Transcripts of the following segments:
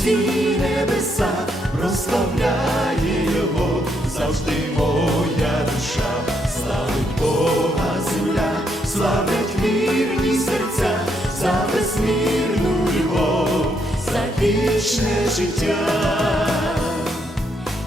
всі небеса, прославляє Його, завжди моя душа, славить Бога земля, славлять вірні серця, за безмірну любов, за вічне життя.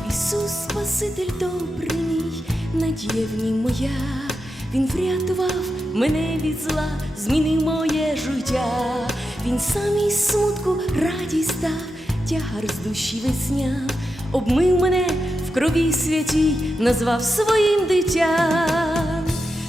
Ісус, Спаситель добрий мій, надія моя, Він врятував мене від зла, змінив моє життя. Він сам із смутку радість дав, тягар з душі весня, обмив мене в крові святій, назвав своїм дитям.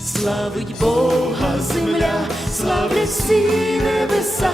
Славить Бога земля, славлять всі небеса,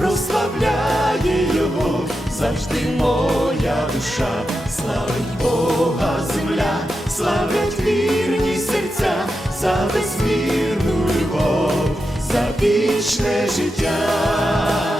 прославляє Його, завжди моя душа, славить Бога земля, славлять вірні серця, за безмірну любов, за вічне життя.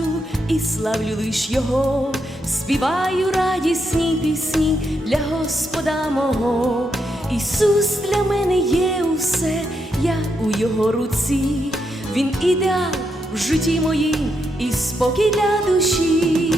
Я і славлю лиш його, співаю радісні пісні для Господа мого. Ісус для мене є усе, я у його руці, Він ідеал в житті моїм і спокій для душі.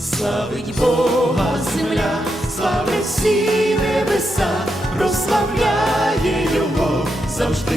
Славить Бога земля, славлять всі небеса, прославляє Його, завжди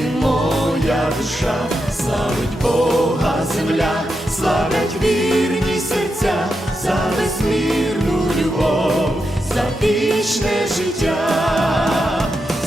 душа, славить Бога земля, славлять вірні серця, за безмірну любов, за вічне життя.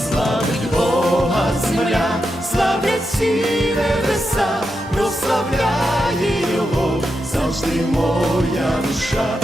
Славить Бога земля, славлять всі небеса, прославляє Його, завжди моя душа,